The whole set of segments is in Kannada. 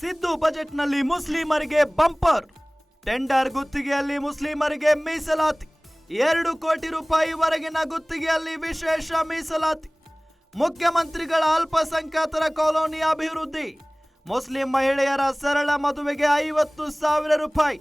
ಸಿದ್ದು ಬಜೆಟ್ನಲ್ಲಿ ಮುಸ್ಲಿಮರಿಗೆ ಬಂಪರ್. ಟೆಂಡರ್ ಗುತ್ತಿಗೆಯಲ್ಲಿ ಮುಸ್ಲಿಮರಿಗೆ ಮೀಸಲಾತಿ. ಎರಡು ಕೋಟಿ ರೂಪಾಯಿವರೆಗಿನ ಗುತ್ತಿಗೆಯಲ್ಲಿ ವಿಶೇಷ ಮೀಸಲಾತಿ. ಮುಖ್ಯಮಂತ್ರಿಗಳ ಅಲ್ಪಸಂಖ್ಯಾತರ ಕಾಲೋನಿ ಅಭಿವೃದ್ಧಿ. ಮುಸ್ಲಿಂ ಮಹಿಳೆಯರ ಸರಳ ಮದುವೆಗೆ ಐವತ್ತು ಸಾವಿರ ರೂಪಾಯಿ.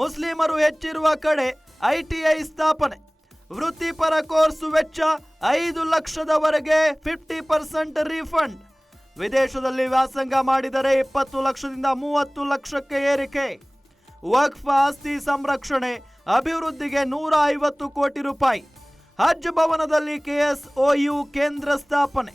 ಮುಸ್ಲಿಮರು ಹೆಚ್ಚಿರುವ ಕಡೆ ಐಟಿಐ ಸ್ಥಾಪನೆ. ವೃತ್ತಿಪರ ಕೋರ್ಸ್ ವೆಚ್ಚ ಐದು ಲಕ್ಷದವರೆಗೆ ಫಿಫ್ಟಿ ಪರ್ಸೆಂಟ್ ರೀಫಂಡ್. ವಿದೇಶದಲ್ಲಿ ವ್ಯಾಸಂಗ ಮಾಡಿದರೆ ಇಪ್ಪತ್ತು ಲಕ್ಷದಿಂದ ಮೂವತ್ತು ಲಕ್ಷಕ್ಕೆ ಏರಿಕೆ. ವಕ್ಫ್ ಆಸ್ತಿ ಸಂರಕ್ಷಣೆ, ಅಭಿವೃದ್ಧಿಗೆ ನೂರ ಐವತ್ತು ಕೋಟಿ ರೂಪಾಯಿ. ಹಜ್ ಭವನದಲ್ಲಿ ಕೆಎಸ್ಒಯು ಕೇಂದ್ರ ಸ್ಥಾಪನೆ.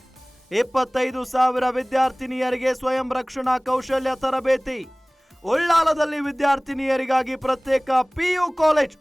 ಇಪ್ಪತ್ತೈದು ಸಾವಿರ ವಿದ್ಯಾರ್ಥಿನಿಯರಿಗೆ ಸ್ವಯಂ ರಕ್ಷಣಾ ಕೌಶಲ್ಯ ತರಬೇತಿ. ಉಳ್ಳಾಲದಲ್ಲಿ ವಿದ್ಯಾರ್ಥಿನಿಯರಿಗಾಗಿ ಪ್ರತ್ಯೇಕ ಪಿಯು ಕಾಲೇಜ್.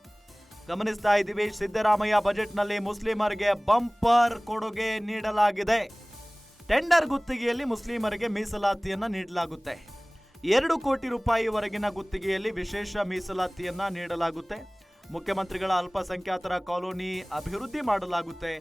ಗಮನಿಸ್ತಾ ಇದ್ದೀವಿ, ಸಿದ್ದರಾಮಯ್ಯ ಬಜೆಟ್ನಲ್ಲಿ ಮುಸ್ಲಿಮರಿಗೆ ಬಂಪರ್ ಕೊಡುಗೆ ನೀಡಲಾಗಿದೆ. ಟೆಂಡರ್ ಗುತ್ತಿಗೆಯಲ್ಲಿ ಮುಸ್ಲಿಮರಿಗೆ ಮೀಸಲಾತಿಯನ್ನ ನೀಡಲಾಗುತ್ತೆ. ಎರಡು ಕೋಟಿ ರೂಪಾಯಿವರೆಗಿನ ಗುತ್ತಿಗೆಯಲ್ಲಿ ವಿಶೇಷ ಮೀಸಲಾತಿಯನ್ನ ನೀಡಲಾಗುತ್ತೆ. ಮುಖ್ಯಮಂತ್ರಿಗಳ ಅಲ್ಪಸಂಖ್ಯಾತರ ಕಾಲೋನಿ ಅಭಿವೃದ್ಧಿ ಮಾಡಲಾಗುತ್ತೆ.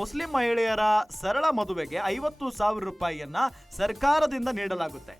ಮುಸ್ಲಿಂ ಮಹಿಳೆಯರ ಸರಳ ಮದುವೆಗೆ ಐವತ್ತು ಸಾವಿರ ರೂಪಾಯಿಯನ್ನು ಸರ್ಕಾರದಿಂದ ನೀಡಲಾಗುತ್ತೆ.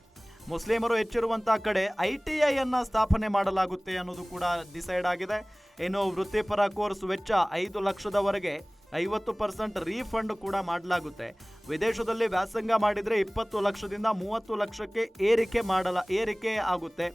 ಮುಸ್ಲಿಮರು ಹೆಚ್ಚಿರುವಂತಹ ಕಡೆ ಐ ಟಿ ಐಯನ್ನು ಸ್ಥಾಪನೆ ಮಾಡಲಾಗುತ್ತೆ ಅನ್ನೋದು ಕೂಡ ಡಿಸೈಡ್ ಆಗಿದೆ. ಇನ್ನು ವೃತ್ತಿಪರ ಕೋರ್ಸ್ ವೆಚ್ಚ ಐದು ಲಕ್ಷದವರೆಗೆ ಐವತ್ತು ಪರ್ಸೆಂಟ್ ರೀಫಂಡ್ ಕೂಡ ಮಾಡಲಾಗುತ್ತೆ. ವಿದೇಶದಲ್ಲಿ ವ್ಯಾಸಂಗ ಮಾಡಿದರೆ ಇಪ್ಪತ್ತು ಲಕ್ಷದಿಂದ ಮೂವತ್ತು ಲಕ್ಷಕ್ಕೆ ಏರಿಕೆ ಮಾಡಲ, ಏರಿಕೆ ಆಗುತ್ತೆ.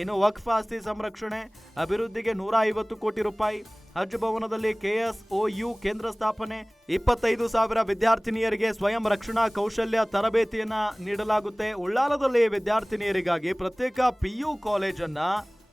ಇನ್ನು ವಕ್ಫ್ ಆಸ್ತಿ ಸಂರಕ್ಷಣೆ, ಅಭಿವೃದ್ಧಿಗೆ ನೂರ ಐವತ್ತು ಕೋಟಿ ರೂಪಾಯಿ. ಹಜ್ ಭವನದಲ್ಲಿ ಕೆಎಸ್ಒಯು ಕೇಂದ್ರ ಸ್ಥಾಪನೆ. ಇಪ್ಪತ್ತೈದು ಸಾವಿರ ವಿದ್ಯಾರ್ಥಿನಿಯರಿಗೆ ಸ್ವಯಂ ರಕ್ಷಣಾ ಕೌಶಲ್ಯ ತರಬೇತಿಯನ್ನ ನೀಡಲಾಗುತ್ತೆ. ಉಳ್ಳಾಲದಲ್ಲಿ ವಿದ್ಯಾರ್ಥಿನಿಯರಿಗಾಗಿ ಪ್ರತ್ಯೇಕ ಪಿಯು ಕಾಲೇಜನ್ನ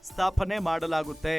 ಸ್ಥಾಪನೆ ಮಾಡಲಾಗುತ್ತೆ.